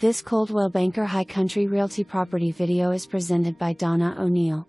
This Coldwell Banker High Country Realty property video is presented by Donna O'Neal.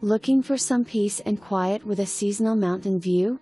Looking for some peace and quiet with a seasonal mountain view?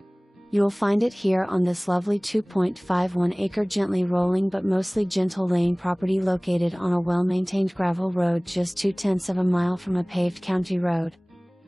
You'll find it here on this lovely 2.51 acre gently rolling but mostly gentle laying property located on a well maintained gravel road just two tenths of a mile from a paved county road.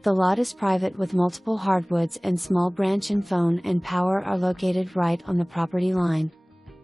The lot is private with multiple hardwoods and small branch and phone and power are located right on the property line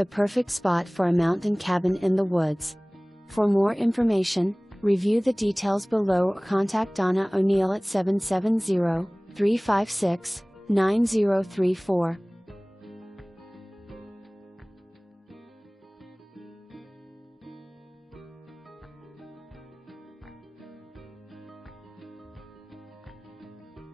the perfect spot for a mountain cabin in the woods. For more information, review the details below or contact Donna O'Neal at 770 356 9034.